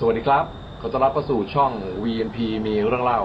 สวัสดีครับ ขอต้อนรับเข้าสู่ช่อง VNP มีเรื่องเล่า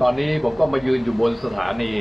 ตอนนี้ผมก็มายืนอยู่บนสถานี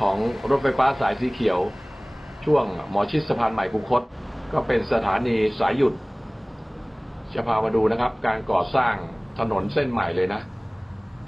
ของรถไฟฟ้าสายสีเขียว ช่วงหมอชิดสะพานใหม่คูคต ก็เป็นสถานีสายหยุด จะพามาดูนะครับ การก่อสร้างถนนเส้นใหม่เลยนะ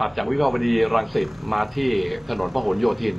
ตัดจากวิภาวดีรังสิตมาที่ถนนพหลโยธิน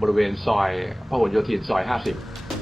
บริเวณซอยพหลโยธินซอย 50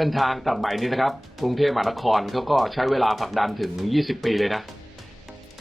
ส้นทางตัดใหม่นี้นะครับ กรุงเทพมหานครเขาก็ใช้เวลาผลักดันถึง 20 ปีเลยนะ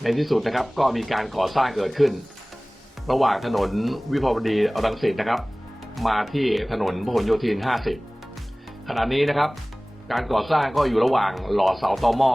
ในที่สุดนะครับก็มีการก่อสร้างเกิดขึ้น ระหว่างถนนวิภาวดีรังสิตนะครับ มาที่ถนนพหลโยธิน 50 ขณะนี้นะครับ การก่อสร้างก็อยู่ระหว่างหล่อเสาตอหม้อ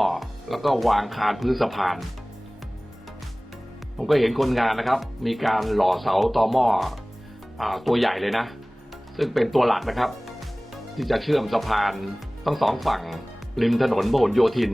แล้วก็วางคานพื้นสะพาน ผมก็เห็นคนงานนะครับ มีการหล่อเสาตอหม้ออตัวใหญ่เลยนะ ซึ่งเป็นตัวหลักนะครับ ที่จะเชื่อมสะพานทั้งสองฝั่งริมถนนพหลโยธิน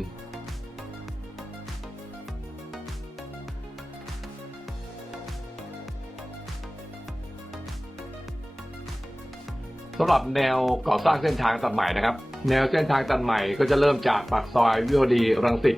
สำหรับแนวก่อสร้างเส้นทางตัดใหม่นะครับ แนวเส้นทางตัดใหม่ก็จะเริ่มจากปากซอยวิวดีรังสิต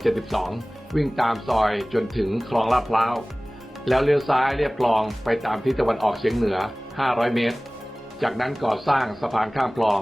72 วิ่งตามซอยจนถึงคลองลาดพร้าว แล้วเลี้ยวซ้ายเรียบคลองไปตามทิศตะวันออกเฉียงเหนือ 500 เมตร จากนั้นก่อสร้างสะพานข้ามคลอง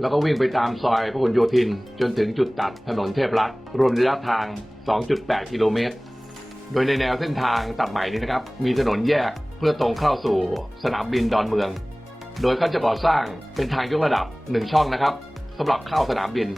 แล้วก็วิ่งไปตามซอยพหลโยธิน จนถึงจุดตัดถนนเทพรัตน์รวมระยะทาง 2.8 กิโลเมตร โดยในแนวเส้นทางตัดใหม่นี้นะครับ มีถนนแยกเพื่อตรงเข้าสู่สนามบินดอนเมือง โดยเขาจะก่อสร้างเป็นทางยกระดับหนึ่งช่องนะครับสำหรับเข้าสนามบิน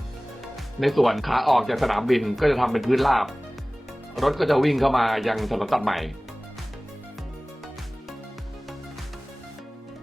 ในส่วนขาออกจากสนามบินก็จะทำเป็นพื้นราบ รถก็จะวิ่งเข้ามายังถนนตัดใหม่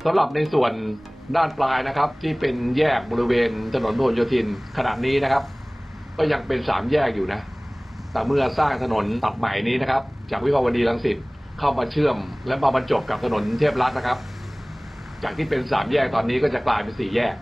สำหรับในส่วน ด้านปลายนะครับ ที่เป็นแยกบริเวณถนนพหลโยธินขณะนี้นะครับ ก็ยังเป็นสามแยกอยู่นะ แต่เมื่อสร้างถนนตัดใหม่นี้นะครับ จากวิภาวดีรังสิตเข้ามาเชื่อม และมาบรรจบกับถนนเทพรัตน์นะครับ จากที่เป็นสามแยกตอนนี้ก็จะกลายเป็นสี่แยก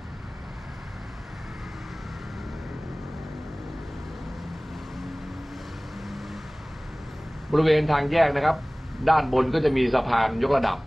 บริเวณทางแยกนะครับ ด้านบนก็จะมีสะพานยกระดับ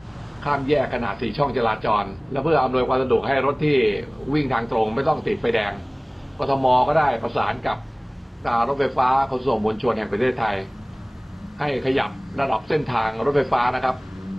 ข้ามแยกขนาดสี่ช่องจราจร และเพื่ออำนวยความสะดวกให้รถที่วิ่งทางตรงไม่ต้องติดไฟแดงกทมก็ได้ประสานกับการถไฟฟ้าขนส่งมวลชนแห่งประเทศไทย ให้ขยับระดับเส้นทางรถไฟฟ้านะครับ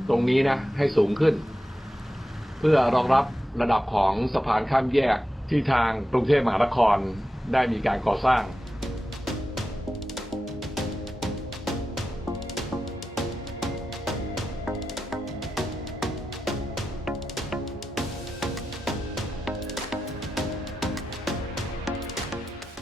ตรงนี้นะให้สูงขึ้น เพื่อรองรับระดับของสะพานข้ามแยกที่ทางกรุงเทพมหานครได้มีการก่อสร้าง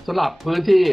สำหรับพื้นที่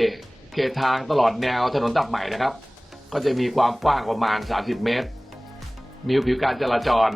เขตทางตลอดแนวถนนตัดใหม่นะครับ ก็จะมีความกว้างประมาณ 30 เมตร มีผิวการจราจร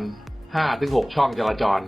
5-6 ช่องจราจร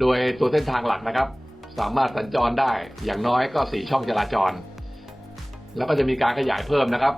โดยตัวเส้นทางหลักนะครับ สามารถสัญจรได้อย่างน้อยก็ 4 ช่องจราจร แล้วก็จะมีการขยายเพิ่มนะครับ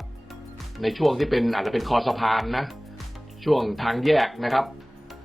ในช่วงที่เป็นอาจจะเป็นคอสะพานนะ ช่วงทางแยกนะครับ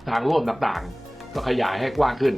ทางร่วมต่างๆ ก็ขยายให้กว้างขึ้น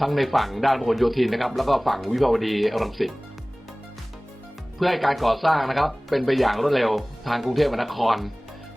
ทั้งในฝั่งด้านพหลโยธินนะครับ แล้วก็ฝั่งวิภาวดีรังสิต พื่อให้การก่อสร้างนะครับ เป็นไปอย่างรวดเร็วทางกรุงเทพมหานคร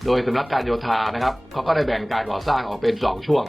โดยสำนักการโยธานะครับเขาก็ได้แบ่งการก่อสร้างออกเป็น 2 ช่วง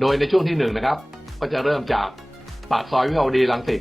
โดยในช่วงที่1นนะครับ ก็จะเริ่มจากปากซอยวิภาวดีรังสิต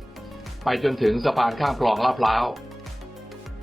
72 ไปจนถึงสะพานข้ามคลองลาดพร้าว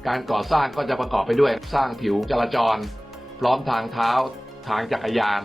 การก่อสร้างก็จะประกอบไปด้วยสร้างผิวจราจร พร้อมทางเท้า ทางจักรยาน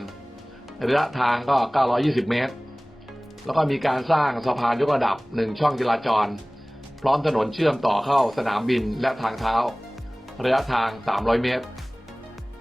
ระยะทางก็ 920 เมตร แล้วก็มีการสร้างสะพานยกระดับ 1 ช่องจราจร พร้อมถนนเชื่อมต่อเข้าสนามบินและทางเท้า ระยะทาง 300 เมตร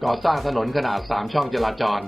ก่อสร้างถนนขนาด 3 ช่องจราจร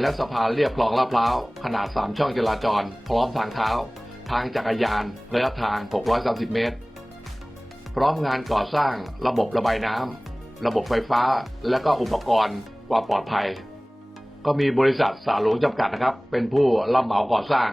และสะพานเรียบคลองลาดพร้าวขนาด 3 ช่องจราจร พร้อมทางเท้า ทางจักรยานระยะทาง 630 เมตร พร้อมงานก่อสร้างระบบระบายน้ำระบบไฟฟ้า และก็อุปกรณ์ความปลอดภัย ก็มีบริษัทสาหลวงจำกัดนะครับ เป็นผู้รับเหมาก่อสร้าง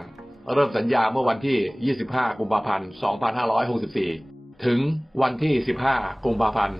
เริ่มสัญญาเมื่อวันที่ 25 กุมภาพันธ์ 2564 ถึงวันที่ 15 กุมภาพันธ์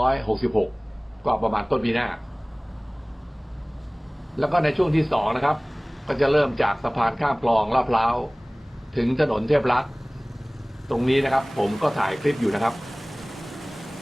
2566 ก็ประมาณต้นปีหน้า แล้วก็ในช่วงที่ 2 นะครับ ก็จะเริ่มจากสะพานข้ามคลองลาดพร้าว ถึงถนนเทพรัตน์ตรงนี้นะครับ ผมก็ถ่ายคลิปอยู่นะครับ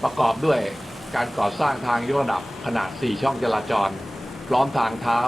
ประกอบด้วยการก่อสร้างทางยกระดับขนาด 4 ช่องจราจร พร้อมทางเท้า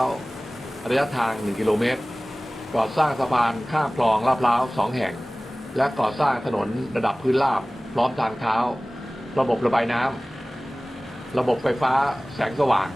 ระยะทาง 1 กิโลเมตร ก่อสร้างสะพานข้ามคลองลาดพร้าวสองแห่ง และก่อสร้างถนนระดับพื้นราบพร้อมทางเท้า ระบบระบายน้ำระบบไฟฟ้าแสงสว่าง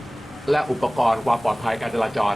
และอุปกรณ์ความปลอดภัยการจราจร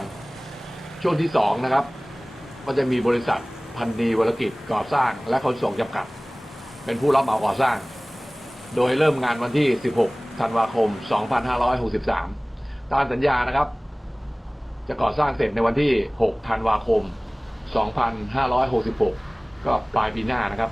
ช่วงที่สองนะครับ ก็จะมีบริษัทพันนีวรกิจก่อสร้างและขนส่งจำกัด เป็นผู้รับเหมาก่อสร้าง โดยเริ่มงานวันที่ 16 ธันวาคม 2563 ตามสัญญานะครับ จะก่อสร้างเสร็จในวันที่ 6 ธันวาคม 2566 ก็ปลายปีหน้านะครับ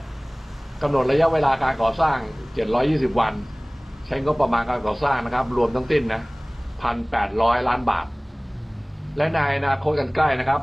กำหนดระยะเวลาการก่อสร้าง 720 วัน ใช้งบประมาณการก่อสร้างนะครับ รวมทั้งสิ้นนะ1,800 ล้านบาท และในอนาคตกันใกล้นะครับ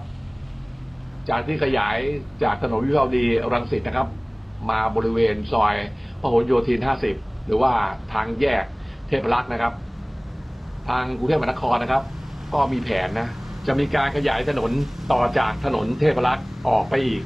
จากที่ขยายจากถนนวิภาวดีรังสิตนะครับ มาบริเวณซอยพหลโยธิน 50 หรือว่าทางแยกเทพรักษ์นะครับ ทางกรุงเทพมหานครนะครับ ก็มีแผนนะ จะมีการขยายถนนต่อจากถนนเทพรักษ์ออกไปอีก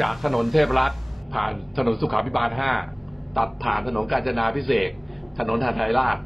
จากถนนเทพรักษ์ผ่านถนนสุขาภิบาล 5 ตัดผ่านถนนกาญจนาพิเศษถนนหาไทยราช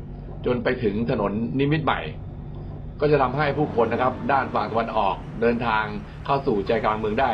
จนไปถึงถนนนิมิตใหม่ ก็จะทำให้ผู้คนนะครับ ด้านฝั่งตะวันออกเดินทางเข้าสู่ใจกลางเมืองได้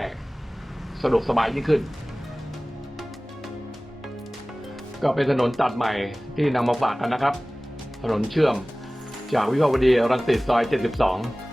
สะดวกสบายยิ่งขึ้น ก็เป็นถนนตัดใหม่ที่นำมาฝากกันนะครับ ถนนเชื่อมจากวิภาวดีรังสิตซอย 72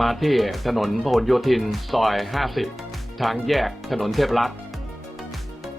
มาที่ถนนพหลโยธินซอย 50 ทางแยกถนนเทพรัตน์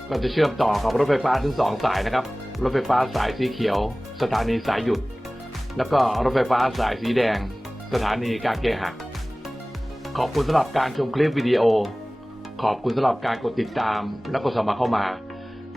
ก็จะเชื่อมต่อกับรถไฟฟ้าถึงสองสายนะครับ รถไฟฟ้าสายสีเขียว สถานีสายหยุด แล้วก็รถไฟฟ้าสายสีแดง สถานีกาเกหักขอบคุณสำหรับการชมคลิปวิดีโอ ขอบคุณสำหรับการกดติดตาม และกดสมัครเข้ามา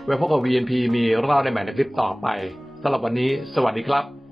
ไว้พบกับ VNP มีเรื่องเล่าในใหม่ในคลิปต่อไปสำหรับวันนี้ สวัสดีครับ